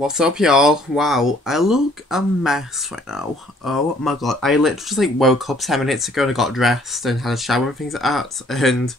What's up, y'all? Wow, I look a mess right now. Oh my god, I literally just like woke up 10 minutes ago and got dressed and had a shower and things like that. And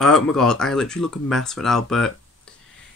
oh my god, I literally look a mess right now. But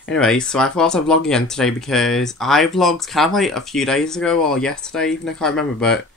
anyway, so I thought I'd vlog again today because I vlogged kind of like a few days ago or yesterday, even I can't remember. But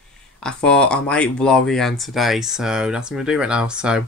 I thought I might vlog again today, so that's what I'm gonna do right now. So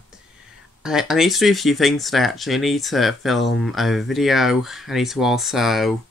I, I need to do a few things today actually. I need to film a video, I need to also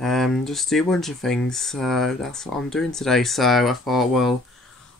um, just do a bunch of things. So that's what I'm doing today. So I thought, well,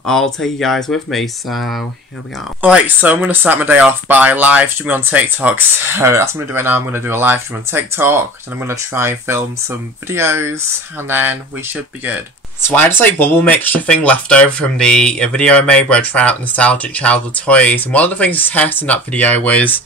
I'll take you guys with me. So here we go. Alright, so I'm going to start my day off by live streaming on TikTok. So that's what I'm going to do right now. I'm going to do a live stream on TikTok. Then I'm going to try and film some videos. And then we should be good. So I had this like bubble mixture thing left over from the video I made where I tried out nostalgic childhood toys. And one of the things I tested in that video was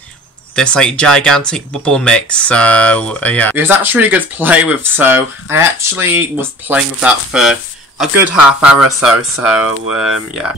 this like gigantic bubble mix. So uh, yeah, it was actually really good to play with. So I actually was playing with that for a good half hour or so. So um, yeah.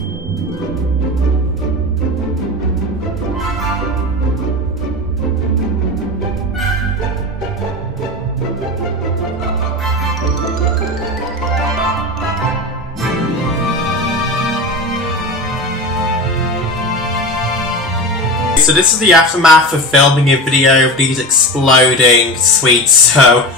So this is the aftermath of filming a video of these exploding sweets. So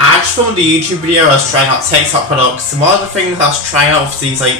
I just filmed a YouTube video, I was trying out TikTok products, and one of the things I was trying out was these like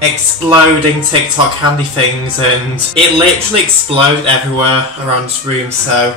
exploding TikTok candy things, and it literally exploded everywhere around this room, so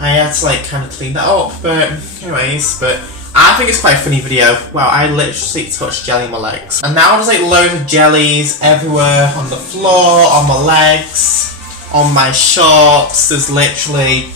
I had to like kind of clean that up, but anyways, but I think it's quite a funny video. Wow, I literally touched jelly on my legs. And now there's like loads of jellies everywhere on the floor, on my legs on my shorts. There's literally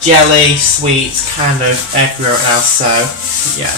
jelly, sweets, kind of everywhere right now. So yeah.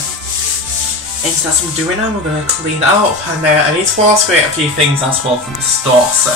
And that's what I'm doing now. We're gonna clean it up, and uh, I need to get a few things as well from the store. So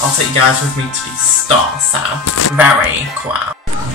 I'll take you guys with me to the store. So very cool.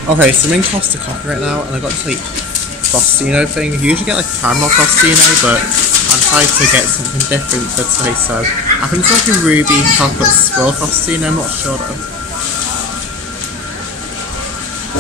Okay, so I'm in Costa Coffee right now, and I got this like Frostino thing. I usually get like caramel Frostino, but I'm trying to get something different for today. So I think it's like a ruby chocolate swirl Frostino, I'm not sure though.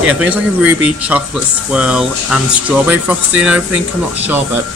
Yeah, I think it's like a ruby chocolate swirl and strawberry Frostino, I think, I'm not sure, but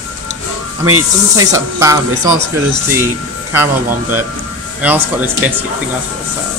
I mean, it doesn't taste that bad, it's not as good as the caramel one, but I also got this biscuit thing as well, so.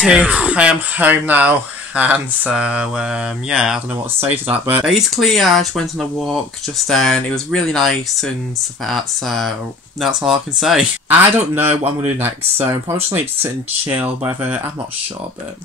I am home now, and so, um, yeah, I don't know what to say to that, but basically I just went on a walk just then, it was really nice and stuff like that, so that's all I can say. I don't know what I'm going to do next, so I'm probably just going to sit and chill, whether, I'm not sure, but...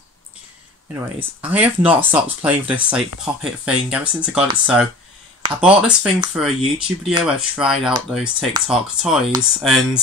Anyways, I have not stopped playing with this, like, pop-it thing ever since I got it, so... I bought this thing for a YouTube video. Where I tried out those TikTok toys, and...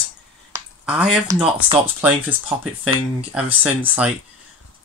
I have not stopped playing this pop-it thing ever since, like,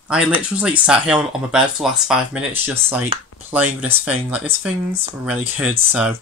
I literally like sat here on, on my bed for the last five minutes just like playing with this thing. Like this thing's really good, so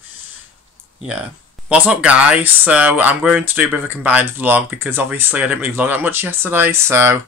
yeah. What's up guys? So I'm going to do a bit of a combined vlog because obviously I didn't really vlog that much yesterday, so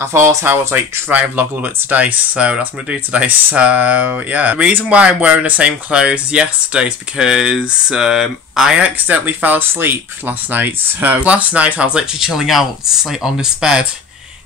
I thought I would like try and vlog a little bit today, so that's what I'm to do today, so yeah. The reason why I'm wearing the same clothes as yesterday is because um, I accidentally fell asleep last night, so last night I was literally chilling out like on this bed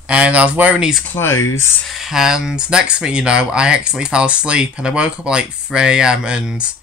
and I was wearing these clothes, and next thing you know, I accidentally fell asleep, and I woke up at like 3am and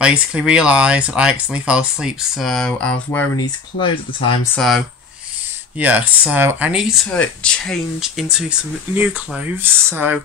basically realised that I accidentally fell asleep, so I was wearing these clothes at the time, so yeah, so I need to change into some new clothes, so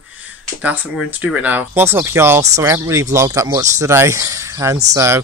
that's what we're going to do right now. What's up y'all, so I haven't really vlogged that much today, and so,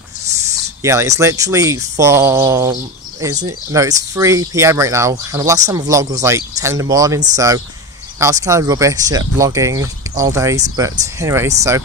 yeah, it's literally for is it? No, it's 3 pm right now, and the last time I vlogged was like 10 in the morning, so I was kind of rubbish at vlogging all days. But anyway, so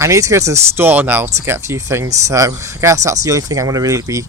I need to go to the store now to get a few things, so I guess that's the only thing I'm going to really be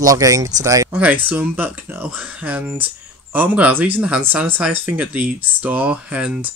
vlogging today. Okay, so I'm back now, and oh my god, I was using the hand sanitizer thing at the store, and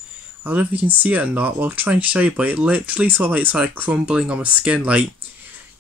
I don't know if you can see it or not, well, I'll try and show you, but it literally sort of like started crumbling on my skin, like,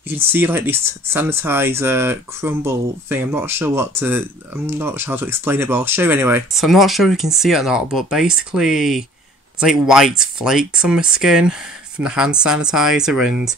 you can see like this sanitizer crumble thing. I'm not sure what to, I'm not sure how to explain it, but I'll show you anyway. So I'm not sure if you can see it or not, but basically it's like white flakes on my skin from the hand sanitizer, and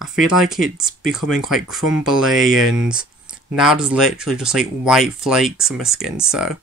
I feel like it's becoming quite crumbly, and now there's literally just like white flakes on my skin. So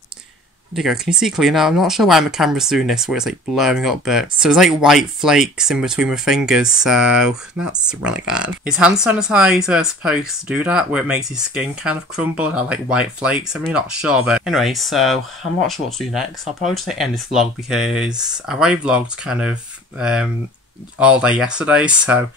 there you go. Can you see clear now? I'm not sure why my camera's doing this, where it's like blurring up but So there's like white flakes in between my fingers, so that's really bad. Is hand sanitizer supposed to do that, where it makes your skin kind of crumble and have like white flakes? I'm really not sure, but anyway, so I'm not sure what to do next. I'll probably just like, end this vlog because I already vlogged kind of um, all day yesterday, so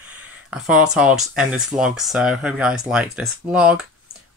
I thought I'll just end this vlog. So hope you guys liked this vlog.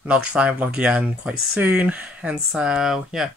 And I'll try and vlog again quite soon. And so, yeah.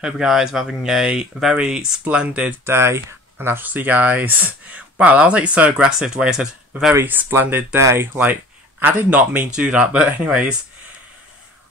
Hope you guys are having a very splendid day, and I'll see you guys. Wow, that was like so aggressive the way I said very splendid day. Like, I did not mean to do that, but anyways,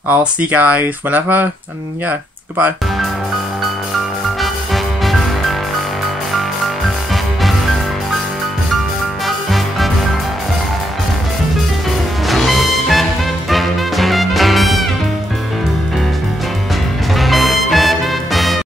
I'll see you guys whenever, and yeah, goodbye.